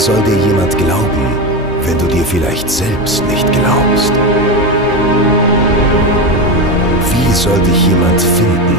soll dir jemand glauben, wenn du dir vielleicht selbst nicht glaubst? Wie soll dich jemand finden,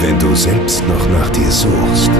wenn du selbst noch nach dir suchst?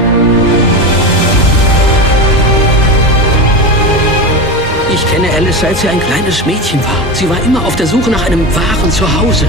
Ich kenne Alice, seit sie ein kleines Mädchen war. Sie war immer auf der Suche nach einem wahren Zuhause.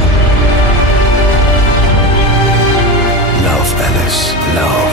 Lauf, Alice, lauf.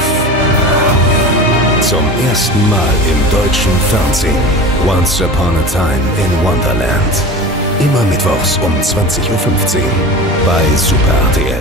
Zum ersten Mal im deutschen Fernsehen. Once Upon a Time in Wonderland. Immer mittwochs um 20.15 Uhr bei Super RTL.